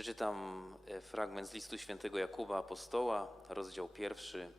Przeczytam e, fragment z listu świętego Jakuba Apostoła, rozdział pierwszy,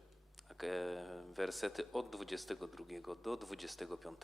e, wersety od 22 do 25.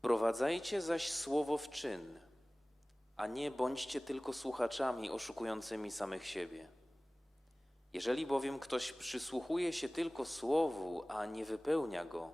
Prowadzajcie zaś słowo w czyn, a nie bądźcie tylko słuchaczami oszukującymi samych siebie. Jeżeli bowiem ktoś przysłuchuje się tylko słowu, a nie wypełnia go,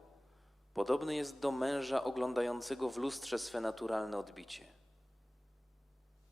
podobny jest do męża oglądającego w lustrze swe naturalne odbicie.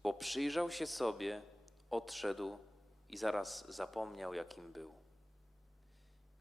Bo przyjrzał się sobie, odszedł i zaraz zapomniał, jakim był.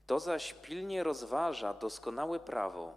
Kto zaś pilnie rozważa doskonałe prawo,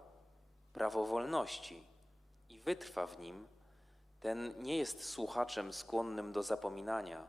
prawo wolności i wytrwa w nim, ten nie jest słuchaczem skłonnym do zapominania,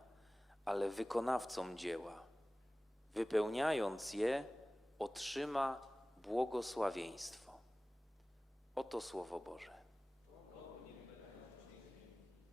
ale wykonawcą dzieła. Wypełniając je, otrzyma błogosławieństwo. Oto Słowo Boże.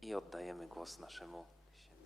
I oddajemy głos naszemu księdzu.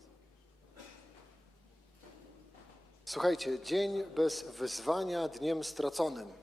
Słuchajcie, dzień bez wyzwania dniem straconym.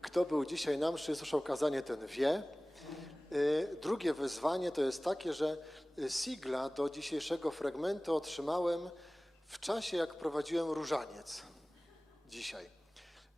Kto był dzisiaj na mszy, słyszał kazanie, ten wie. Y, Drugie wyzwanie to jest takie, że sigla do dzisiejszego fragmentu otrzymałem w czasie, jak prowadziłem różaniec dzisiaj.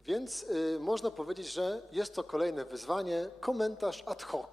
Więc y, można powiedzieć, że jest to kolejne wyzwanie, komentarz ad hoc.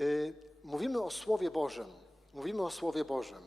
Y, Mówimy o Słowie Bożym. Mówimy o Słowie Bożym.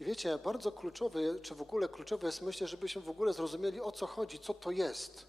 I wiecie, bardzo kluczowe, czy w ogóle kluczowe jest, myślę, żebyśmy w ogóle zrozumieli, o co chodzi, co to jest.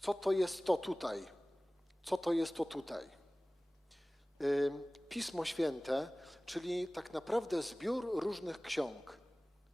Co to jest to tutaj. Co to jest to tutaj. Y, Pismo Święte, czyli tak naprawdę zbiór różnych ksiąg.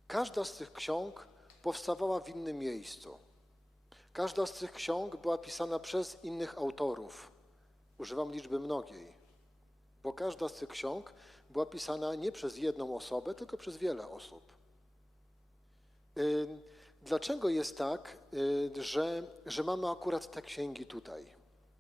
Każda z tych ksiąg powstawała w innym miejscu. Każda z tych ksiąg była pisana przez innych autorów. Używam liczby mnogiej bo każda z tych ksiąg była pisana nie przez jedną osobę, tylko przez wiele osób. Y, Dlaczego jest tak, y, że, że mamy akurat te księgi tutaj?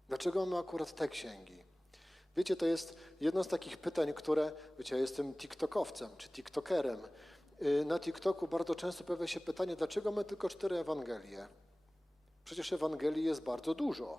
Dlaczego mamy akurat te księgi? Wiecie, to jest jedno z takich pytań, które, wiecie, ja jestem TikTokowcem czy TikTokerem. Y, Na TikToku bardzo często pojawia się pytanie, dlaczego mamy tylko cztery Ewangelie? Przecież Ewangelii jest bardzo dużo.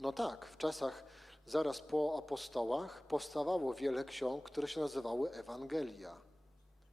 No tak, w czasach zaraz po apostołach powstawało wiele ksiąg, które się nazywały Ewangelia.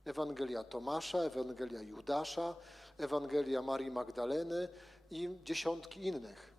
Ewangelia Tomasza, Ewangelia Judasza, Ewangelia Marii Magdaleny i dziesiątki innych.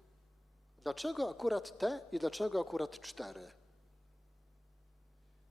Dlaczego akurat te i dlaczego akurat cztery?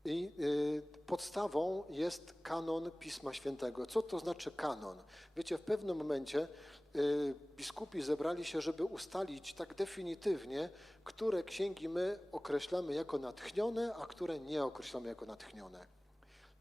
I y, podstawą jest kanon Pisma Świętego. Co to znaczy kanon? Wiecie, w pewnym momencie y, biskupi zebrali się, żeby ustalić tak definitywnie, które księgi my określamy jako natchnione, a które nie określamy jako natchnione.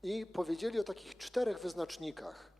I powiedzieli o takich czterech wyznacznikach.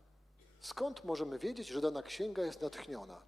Skąd możemy wiedzieć, że dana księga jest natchniona?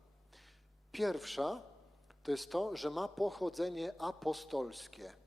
Pierwsza to jest to, że ma pochodzenie apostolskie.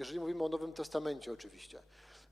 Jeżeli mówimy o Nowym Testamencie oczywiście,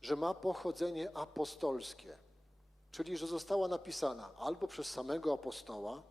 że ma pochodzenie apostolskie, czyli że została napisana albo przez samego apostoła,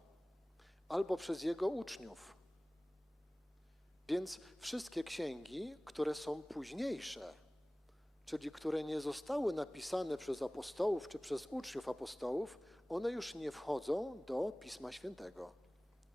albo przez jego uczniów. Więc wszystkie księgi, które są późniejsze, czyli które nie zostały napisane przez apostołów czy przez uczniów apostołów, one już nie wchodzą do Pisma Świętego.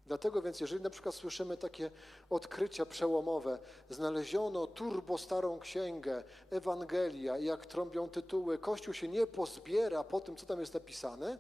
Dlatego więc, jeżeli na przykład słyszymy takie odkrycia przełomowe, znaleziono turbo starą księgę, Ewangelia jak trąbią tytuły, Kościół się nie pozbiera po tym, co tam jest napisane,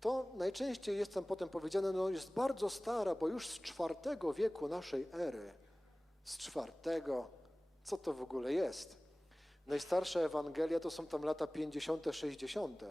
to najczęściej jest tam potem powiedziane, no jest bardzo stara, bo już z czwartego wieku naszej ery. Z czwartego, co to w ogóle jest? Najstarsza Ewangelia to są tam lata 50., 60.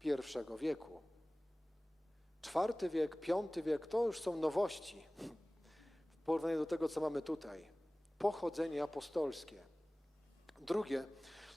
pierwszego wieku. Czwarty wiek, piąty wiek to już są nowości w porównaniu do tego, co mamy tutaj. Pochodzenie apostolskie. Drugie,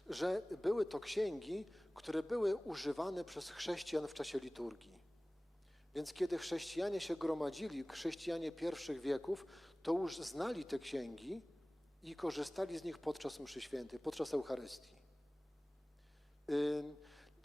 że były to księgi, które były używane przez chrześcijan w czasie liturgii. Więc kiedy chrześcijanie się gromadzili, chrześcijanie pierwszych wieków, to już znali te księgi i korzystali z nich podczas mszy świętej, podczas Eucharystii.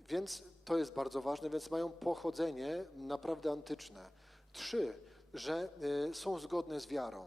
Więc to jest bardzo ważne, więc mają pochodzenie naprawdę antyczne. Trzy, że y, są zgodne z wiarą,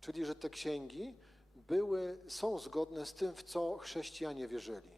czyli że te księgi były, są zgodne z tym, w co chrześcijanie wierzyli.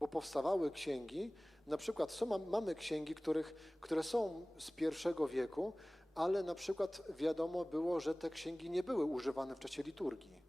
Bo powstawały księgi, na przykład są, mam- mamy księgi, których, które są z pierwszego wieku, ale na przykład wiadomo było, że te księgi nie były używane w czasie liturgii.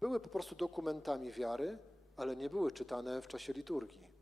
były po prostu dokumentami wiary, ale nie były czytane w czasie liturgii.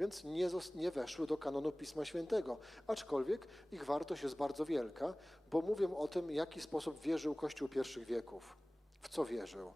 Więc nie, nie weszły do kanonu Pisma Świętego, aczkolwiek ich wartość jest bardzo wielka, bo mówią o tym, w jaki sposób wierzył Kościół pierwszych wieków, w co wierzył.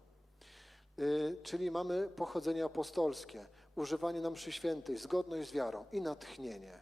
Y, czyli mamy pochodzenie apostolskie, używanie nam mszy świętej, zgodność z wiarą i natchnienie.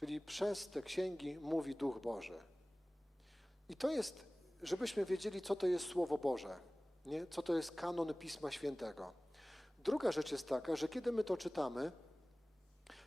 Czyli przez te księgi mówi Duch Boży. I to jest, żebyśmy wiedzieli, co to jest Słowo Boże, nie? co to jest kanon Pisma Świętego. Druga rzecz jest taka, że kiedy my to czytamy,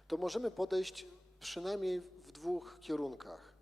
to możemy podejść przynajmniej w dwóch kierunkach.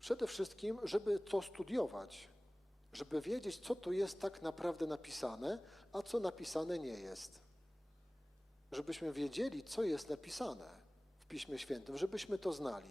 Przede wszystkim, żeby to studiować, żeby wiedzieć, co to jest tak naprawdę napisane, a co napisane nie jest. Żebyśmy wiedzieli, co jest napisane w Piśmie Świętym, żebyśmy to znali.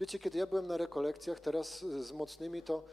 Wiecie, kiedy ja byłem na rekolekcjach teraz z mocnymi, to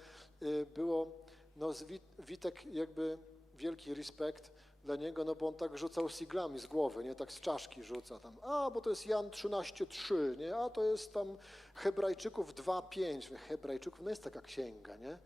y, było, no Witek jakby wielki respekt dla niego, no bo on tak rzucał siglami z głowy, nie, tak z czaszki rzuca tam, a bo to jest Jan 13:3, nie, a to jest tam Hebrajczyków 2:5, Hebrajczyków, no jest taka księga, nie,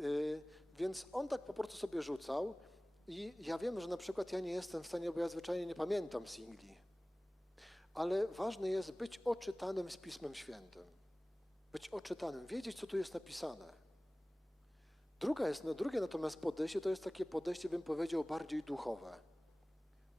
Y, więc on tak po prostu sobie rzucał i ja wiem, że na przykład ja nie jestem w stanie, bo ja zwyczajnie nie pamiętam singli, ale ważne jest być oczytanym z Pismem Świętym. Być oczytanym, wiedzieć, co tu jest napisane. Druga jest, no, drugie natomiast podejście to jest takie podejście, bym powiedział, bardziej duchowe.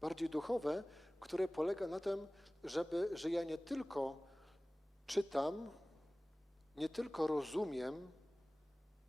Bardziej duchowe, które polega na tym, żeby, że ja nie tylko czytam, nie tylko rozumiem,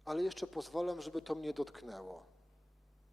ale jeszcze pozwalam, żeby to mnie dotknęło,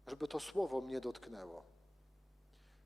żeby to słowo mnie dotknęło.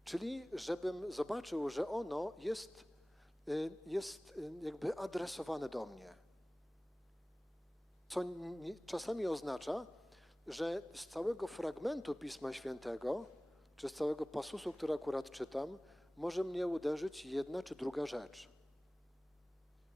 Czyli żebym zobaczył, że ono jest, y, jest y, jakby adresowane do mnie. Co czasami oznacza, że z całego fragmentu Pisma Świętego, czy z całego pasusu, który akurat czytam, może mnie uderzyć jedna czy druga rzecz,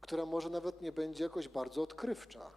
która może nawet nie będzie jakoś bardzo odkrywcza.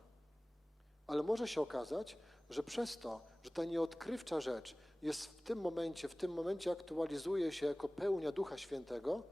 Ale może się okazać, że przez to, że ta nieodkrywcza rzecz jest w tym momencie, w tym momencie aktualizuje się jako pełnia Ducha Świętego,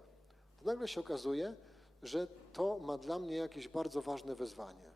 to nagle się okazuje, że to ma dla mnie jakieś bardzo ważne wyzwanie.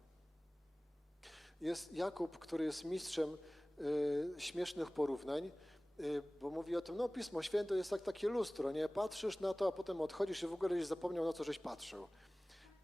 Jest Jakub, który jest mistrzem y, śmiesznych porównań, y, bo mówi o tym, no Pismo Święte jest jak takie lustro, nie? Patrzysz na to, a potem odchodzisz i w ogóle żeś zapomniał, na co żeś patrzył.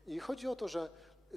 I chodzi o to, że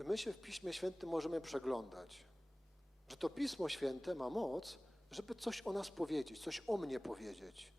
my się w Piśmie Świętym możemy przeglądać że to Pismo Święte ma moc, żeby coś o nas powiedzieć, coś o mnie powiedzieć.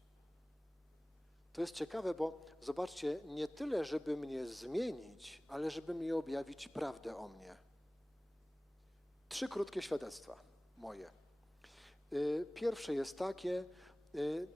To jest ciekawe, bo zobaczcie, nie tyle, żeby mnie zmienić, ale żeby mi objawić prawdę o mnie. Trzy krótkie świadectwa moje. Y, Pierwsze jest takie, y,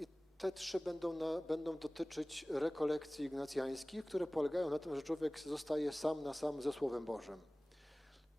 i te trzy będą, na, będą dotyczyć rekolekcji ignacjańskich, które polegają na tym, że człowiek zostaje sam na sam ze Słowem Bożym.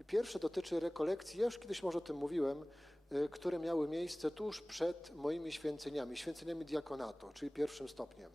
Pierwsze dotyczy rekolekcji, ja już kiedyś może o tym mówiłem, y, które miały miejsce tuż przed moimi święceniami, święceniami diakonatu, czyli pierwszym stopniem.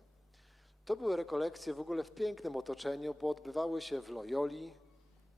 To były rekolekcje w ogóle w pięknym otoczeniu, bo odbywały się w Loyoli,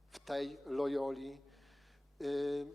w tej Loyoli. Y,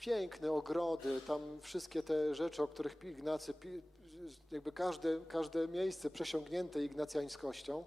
Piękne ogrody, tam wszystkie te rzeczy, o których Ignacy, jakby każde, każde miejsce przesiągnięte ignacjańskością.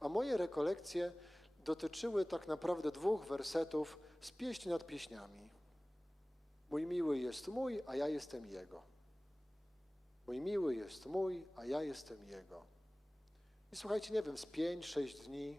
A moje rekolekcje dotyczyły tak naprawdę dwóch wersetów z pieśni nad pieśniami. Mój miły jest mój, a ja jestem jego. Mój miły jest mój, a ja jestem jego. I słuchajcie, nie wiem, z pięć, sześć dni,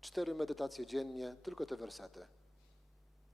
cztery medytacje dziennie, tylko te wersety.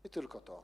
I tylko to.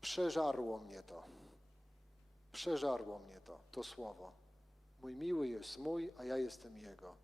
Przeżarło mnie to. Przeżarło mnie to, to słowo. Mój miły jest mój, a ja jestem jego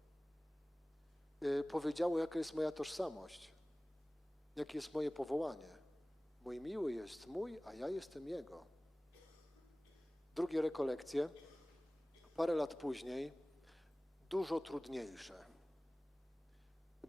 y, powiedziało, jaka jest moja tożsamość, jakie jest moje powołanie. Mój miły jest mój, a ja jestem jego. Drugie rekolekcje, parę lat później, dużo trudniejsze,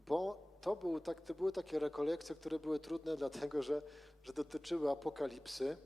bo to, był tak, to były takie rekolekcje, które były trudne, dlatego że, że dotyczyły apokalipsy.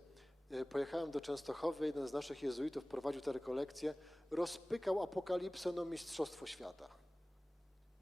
Y, Pojechałem do Częstochowy, jeden z naszych jezuitów prowadził te rekolekcje, rozpykał apokalipsę no mistrzostwo świata.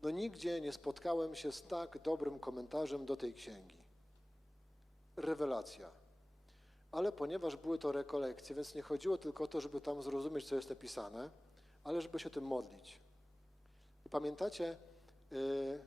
No nigdzie nie spotkałem się z tak dobrym komentarzem do tej księgi. Rewelacja. Ale ponieważ były to rekolekcje, więc nie chodziło tylko o to, żeby tam zrozumieć, co jest napisane, ale żeby się tym modlić. I pamiętacie, yy,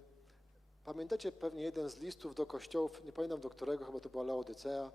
pamiętacie pewnie jeden z listów do kościołów, nie pamiętam do którego, chyba to była Laodycea,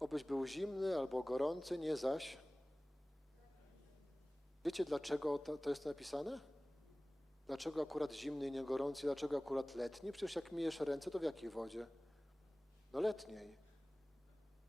obyś był zimny albo gorący, nie zaś Wiecie, dlaczego to, jest napisane? Dlaczego akurat zimny i nie gorący, dlaczego akurat letni? Przecież jak myjesz ręce, to w jakiej wodzie? No letniej.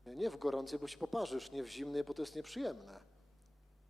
Nie, nie w gorącej, bo się poparzysz, nie w zimnej, bo to jest nieprzyjemne.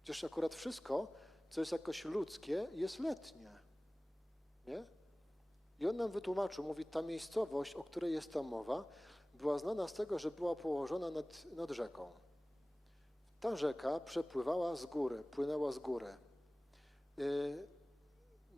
Przecież akurat wszystko, co jest jakoś ludzkie, jest letnie. Nie? I on nam wytłumaczył, mówi, ta miejscowość, o której jest tam mowa, była znana z tego, że była położona nad, nad rzeką. Ta rzeka przepływała z góry, płynęła z góry. Yy,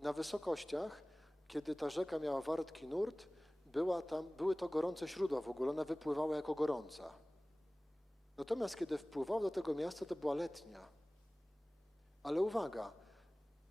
Na wysokościach, kiedy ta rzeka miała wartki nurt, była tam, były to gorące źródła w ogóle, ona wypływała jako gorąca. Natomiast kiedy wpływała do tego miasta, to była letnia. Ale uwaga,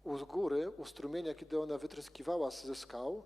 u góry, u strumienia, kiedy ona wytryskiwała ze skał,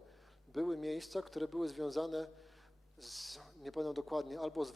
były miejsca, które były związane z, nie pamiętam dokładnie, albo z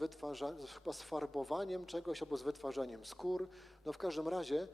chyba z farbowaniem czegoś, albo z wytwarzaniem skór. No w każdym razie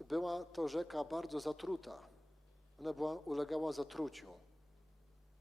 była to rzeka bardzo zatruta. Ona była, ulegała zatruciu.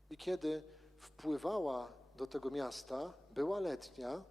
I kiedy wpływała do tego miasta, była letnia,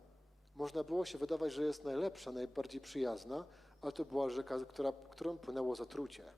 można było się wydawać, że jest najlepsza, najbardziej przyjazna, ale to była rzeka, która, którą płynęło zatrucie.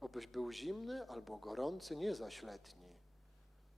Obyś był zimny albo gorący, nie zaś letni.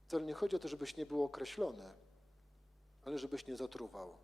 Wcale nie chodzi o to, żebyś nie był określony, ale żebyś nie zatruwał.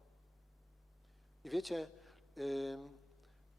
I wiecie,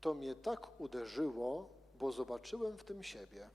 to mnie tak uderzyło, bo zobaczyłem w tym siebie.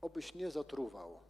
Obyś nie zatruwał.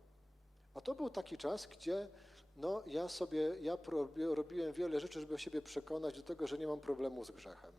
A to był taki czas, gdzie no, ja sobie, ja robiłem wiele rzeczy, żeby siebie przekonać do tego, że nie mam problemu z grzechem.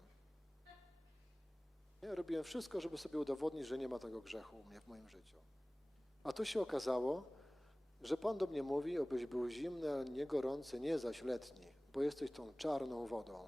Ja robiłem wszystko, żeby sobie udowodnić, że nie ma tego grzechu u mnie w moim życiu. A tu się okazało, że Pan do mnie mówi, obyś był zimny, ale nie gorący, nie zaś letni, bo jesteś tą czarną wodą.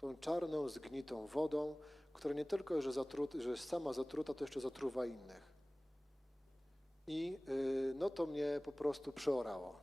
Tą czarną, zgnitą wodą, która nie tylko, że, zatrut, że jest sama zatruta, to jeszcze zatruwa innych. I yy, no to mnie po prostu przeorało.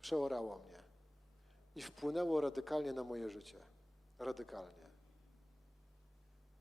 Przeorało mnie. I wpłynęło radykalnie na moje życie. Radykalnie.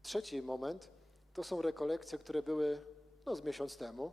Trzeci moment to są rekolekcje, które były no, z miesiąc temu,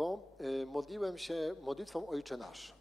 bo y, modliłem się modlitwą Ojcze Nasz.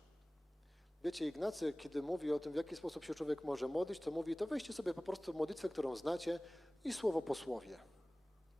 Wiecie, Ignacy, kiedy mówi o tym, w jaki sposób się człowiek może modlić, to mówi, to weźcie sobie po prostu modlitwę, którą znacie i słowo po słowie.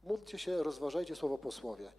Módlcie się, rozważajcie słowo po słowie.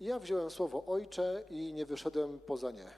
Ja wziąłem słowo Ojcze i nie wyszedłem poza nie,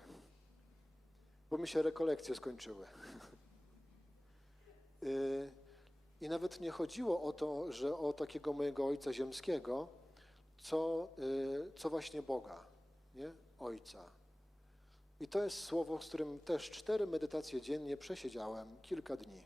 bo mi się rekolekcje skończyły. Y, I nawet nie chodziło o to, że o takiego mojego Ojca Ziemskiego, co, y, co właśnie Boga, nie? Ojca. I to jest słowo, z którym też cztery medytacje dziennie przesiedziałem kilka dni,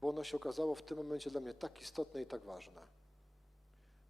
bo ono się okazało w tym momencie dla mnie tak istotne i tak ważne.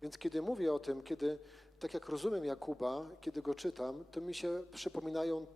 Więc kiedy mówię o tym, kiedy, tak jak rozumiem Jakuba, kiedy go czytam, to mi się przypominają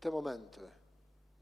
te momenty,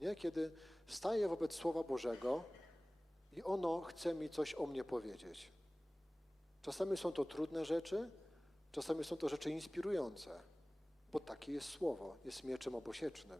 nie? kiedy staję wobec Słowa Bożego i ono chce mi coś o mnie powiedzieć. Czasami są to trudne rzeczy, czasami są to rzeczy inspirujące, bo takie jest Słowo, jest mieczem obosiecznym.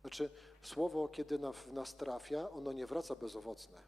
Znaczy, Słowo, kiedy w nas trafia, ono nie wraca bezowocne.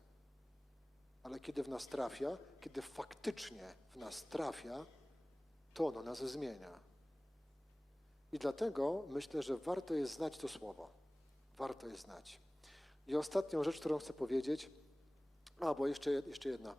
Ale kiedy w nas trafia, kiedy faktycznie w nas trafia, to ono nas zmienia. I dlatego myślę, że warto jest znać to Słowo. Warto jest znać. I ostatnią rzecz, którą chcę powiedzieć, a, bo jeszcze, jeszcze jedna.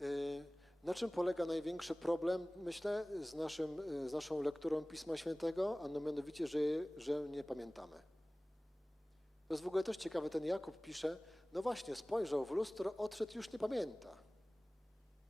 Yy, na czym polega największy problem, myślę, z, naszym, z naszą lekturą Pisma Świętego, a no mianowicie, że, że nie pamiętamy. To jest w ogóle też ciekawe, ten Jakub pisze, no właśnie, spojrzał w lustro, odszedł, już nie pamięta.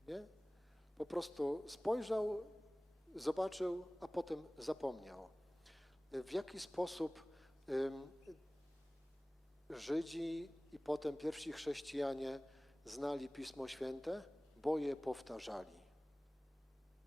Nie? Po prostu spojrzał, zobaczył, a potem zapomniał. W jaki sposób ym, Żydzi i potem pierwsi chrześcijanie znali Pismo Święte? Bo je powtarzali.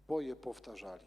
Bo je powtarzali.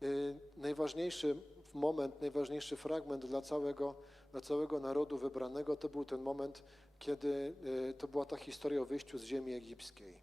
Yy, najważniejszy moment, najważniejszy fragment dla całego, dla całego narodu wybranego to był ten moment, kiedy yy, to była ta historia o wyjściu z ziemi egipskiej.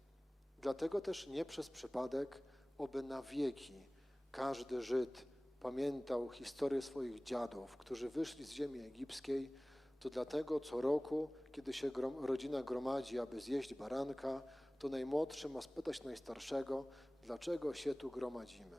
Dlatego też nie przez przypadek, oby na wieki każdy Żyd pamiętał historię swoich dziadów, którzy wyszli z ziemi egipskiej, to dlatego co roku, kiedy się rodzina gromadzi, aby zjeść baranka, to najmłodszy ma spytać najstarszego, dlaczego się tu gromadzimy?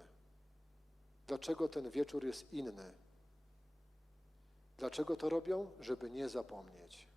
Dlaczego ten wieczór jest inny? Dlaczego to robią? Żeby nie zapomnieć.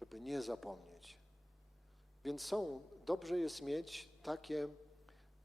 Żeby nie zapomnieć. Więc są, dobrze jest mieć takie,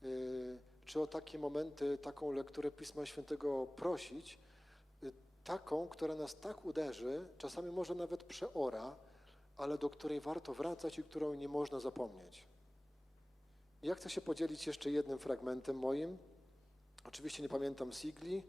y, czy o takie momenty, taką lekturę Pisma Świętego prosić, y, taką, która nas tak uderzy, czasami może nawet przeora, ale do której warto wracać i którą nie można zapomnieć. Ja chcę się podzielić jeszcze jednym fragmentem moim. Oczywiście nie pamiętam sigli,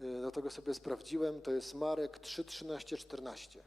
y, dlatego sobie sprawdziłem. To jest Marek 3, 13, 14.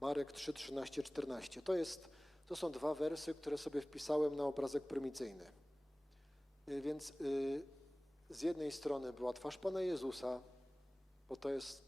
Marek 3, 13, 14. To, jest, to są dwa wersy, które sobie wpisałem na obrazek prymicyjny. Y, Więc y, z jednej strony była twarz Pana Jezusa, bo to jest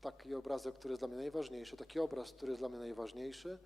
taki obrazek, który jest dla mnie najważniejszy, taki obraz, który jest dla mnie najważniejszy,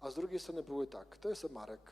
a z drugiej strony były tak, to jest Marek.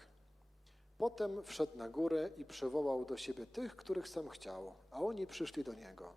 Potem wszedł na górę i przywołał do siebie tych, których sam chciał, a oni przyszli do niego.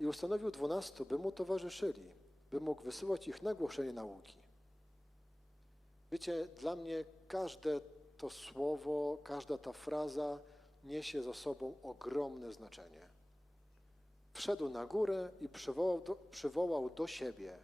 I ustanowił dwunastu, by mu towarzyszyli, by mógł wysyłać ich na głoszenie nauki. Wiecie, dla mnie każde to słowo, każda ta fraza niesie za sobą ogromne znaczenie. Wszedł na górę i przywołał do, przywołał do siebie,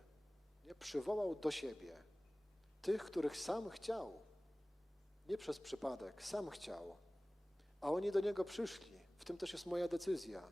nie przywołał do siebie tych, których sam chciał, nie przez przypadek, sam chciał, a oni do niego przyszli. W tym też jest moja decyzja.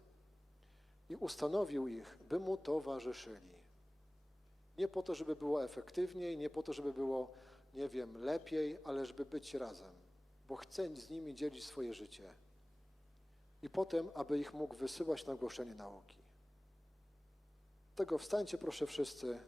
I ustanowił ich, by mu towarzyszyli. Nie po to, żeby było efektywniej, nie po to, żeby było, nie wiem, lepiej, ale żeby być razem, bo chce z nimi dzielić swoje życie. I potem, aby ich mógł wysyłać na głoszenie nauki. Tego wstańcie proszę wszyscy.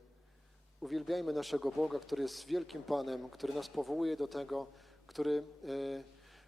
Uwielbiajmy naszego Boga, który jest wielkim Panem, który nas powołuje do tego, który, e,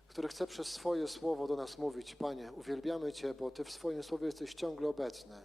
który chce przez swoje słowo do nas mówić. Panie, uwielbiamy Cię, bo Ty w swoim słowie jesteś ciągle obecny.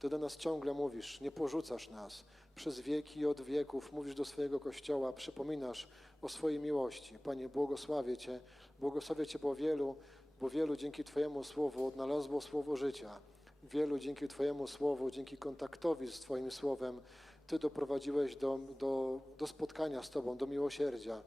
Ty do nas ciągle mówisz, nie porzucasz nas. Przez wieki i od wieków mówisz do swojego Kościoła, przypominasz o swojej miłości. Panie, błogosławię Cię, błogosławię Cię, bo wielu, bo wielu dzięki Twojemu słowu odnalazło słowo życia. Wielu dzięki Twojemu słowu, dzięki kontaktowi z Twoim słowem, Ty doprowadziłeś do, do, do spotkania z Tobą, do miłosierdzia.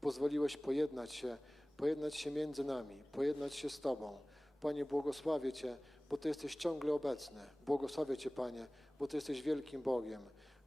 Pozwoliłeś pojednać się, pojednać się między nami, pojednać się z Tobą. Panie, błogosławię Cię, bo Ty jesteś ciągle obecny. Błogosławię Cię, Panie, bo Ty jesteś wielkim Bogiem.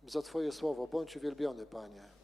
Za Twoje słowo bądź uwielbiony, Panie.